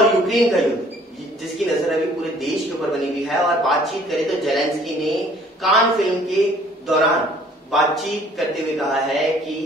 और यूक्रेन का युद्ध जिसकी नज़र अभी पूरे देश के ऊपर बनी हुई है और बातचीत करें तो जेलेंस्की ने कान फ़िल्म के दौरान बातचीत करते हुए कहा है कि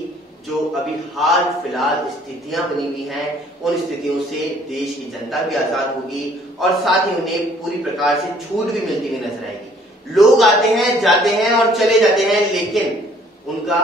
जो अभी हाल फ़िलहाल स्थितियाँ बनी हुई हैं, उन स्थितियों से देश की जनता भी आज़ाद होगी और साथ ही उन्हें पूरी प्रकार से छूट भी मिलती हुई नज़र आएगी। लोग आते हैं, जाते हैं और चले जाते हैं, लेकिन उनका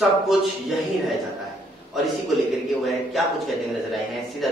सब कुछ यही रह जाता है। और इसी को लेकर के वह क्या कुछ कहते हुए नज़र आए हैं? सीधा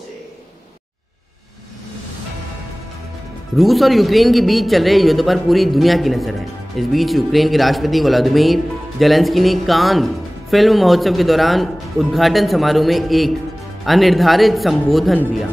से रूस और यूक्रेन के बीच चल रहे युद्ध पर पूरी दुनिया की नज़र है। इस बीच यूक्रेन के राष्ट्रपति व्लादिमीर जेलेंस्की ने कान फ़िल्म महोत्सव के दौरान उद्घाटन समारोह में एक अनिर्धारित संबोधन दिया।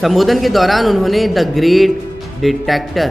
संबोधन के दौरान उन्होंने द ग्रेट डिटेक्टर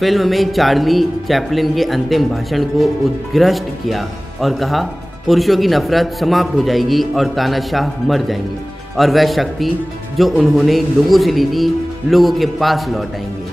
फ़िल्म में चार्ली चैपलिन के अंतिम भाषण को उत्कृष्ट किया और कहा, पुरुषों की नफरत समाप्त हो जाएगी और तानाशाह मर जाएँगे। और वह शक्ति जो उन्होंने लोगों से ली थी, लोगों के पास लौट आएँगे।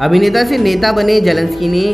अभिनेता से नेता बने जेलेंस्की ने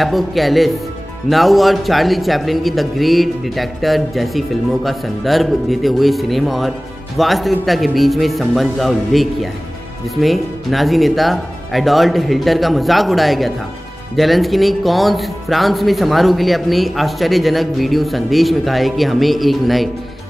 एपोकैलिस नाउ और चार्ली चैपलिन की द ग्रेट डिटेक्टर जैसी फ़िल्मों का संदर्भ देते हुए सिनेमा और वास्तविकता के बीच में संबंध का उल्लेख किया है, जिसमें नाजी नेता एडॉल्ट हिल्टर का मज़ाक उड़ाया गया था। जेलेंस्की ने कॉन्स फ्रांस में समारोह के लिए अपने आश्चर्यजनक वीडियो संदेश में कहा है कि हमें एक नए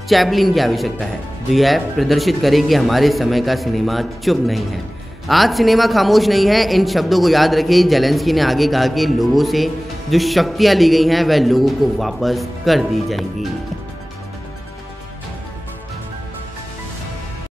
चैपलिन की आवश्यकता है। जो यह प्रदर्शित करे कि हमारे समय का सिनेमा चुप नहीं है। आज सिनेमा खामोश नहीं है। इन शब्दों को याद रखे। जेलेंस्की ने आगे कहा कि लोगों से जो शक्तियाँ ली गई हैं, वह लोगों को वापस कर दी जाएँगी।